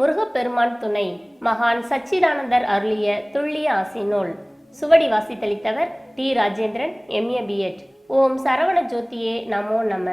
முருகப்பெருமான் துணை மகான் சச்சிதானந்தர் அருளிய துள்ளிய ஆசி நூல். சுவடி வாசித்தளித்தவர் டி ராஜேந்திரன் எம்ஏ பிஎட் ஓம் சரவண ஜோதியே நமோ நம.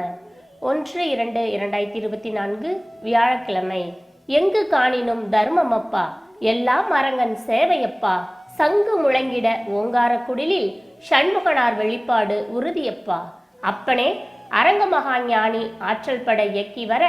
ஒன்று இரண்டு இரண்டாயிரத்தி இருபத்தி நான்கு வியாழக்கிழமை. எங்கு காணினும் தர்மம் அப்பா? எல்லாம் அரங்கன் சேவையப்பா. சங்கு முழங்கிட ஓங்கார குடிலில் சண்முகனார் வெளிப்பாடு உறுதியப்பா. அப்பனே அரங்கமகா ஞானி ஆற்றல் பட இயக்கி வர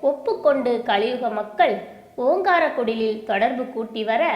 ஒப்புக்கொண்டு கலியுக மக்கள் ஓங்கார குடிலில் தொடர்பு கூட்டி வர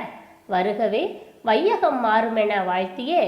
வருகவே வையகம் மாறுமென வாழ்த்தியே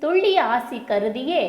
துள்ளிய ஆசி கருதியே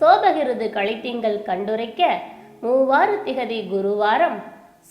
சோபகிருது களைத்திங்கள் கண்டுரைக்க மூவாறு திகதி குருவாரம்.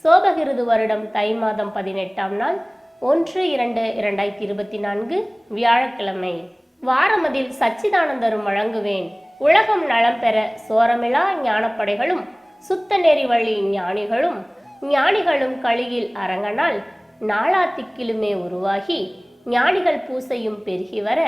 சோபகிருது வருடம் தை மாதம் பதினெட்டாம் நாள் ஒன்று இரண்டு இரண்டாயிரத்தி இருபத்தி நான்கு வியாழக்கிழமை. வாரமதில் சச்சிதானந்தரும் வழங்குவேன். உலகம் நலம் பெற சோரமிழா ஞானப்படைகளும் சுத்த நெறி வழி ஞானிகளும் ஞானிகளும் கழியில் அரங்கனால் நாளா திக்கிலுமே உருவாகி ஞானிகள் பூசையும் பெருகி வர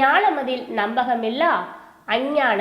ஞானமதில் நம்பகமில்லா அஞ்ஞான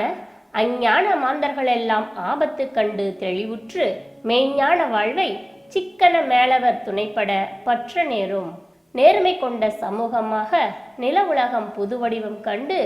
அஞ்ஞான மாந்தர்களெல்லாம் ஆபத்து கண்டு தெளிவுற்று மெய்ஞான வாழ்வை சிக்கன மேலவர் துணைப்பட பற்ற நேரும். நேர்மை கொண்ட சமூகமாக நில உலகம் புது வடிவம் கண்டு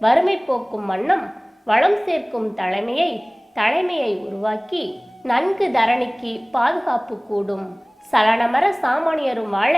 வறுமை போக்கும் வண்ணம் வளம் சேர்க்கும் தலைமையை தலைமையை உருவாக்கி நன்கு தரணிக்கு பாதுகாப்பு கூடும். சலனமர சாமானியரும் வாழ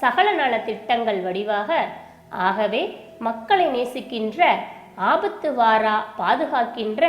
சகல நல திட்டங்கள் வடிவாக ஆகவே மக்களை நேசிக்கின்ற ஆபத்து வாரா பாதுகாக்கின்ற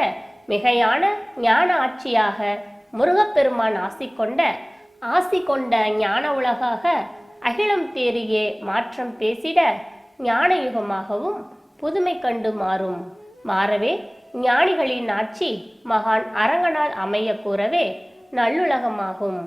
மிகையான ஞான ஆட்சியாக முருகப்பெருமான் ஆசி கொண்ட ஆசி கொண்ட ஞான உலகாக அகிலம் தேறியே மாற்றம் பேசிட ஞான யுகமாகவும் புதுமை கண்டு மாறும். மாறவே ஞானிகளின் ஆட்சி மகான் அரங்கனால் அமைய கூறவே நல்லுலகமாகும்.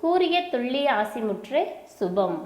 கூறிய துள்ளிய ஆசிமுற்று சுபம்.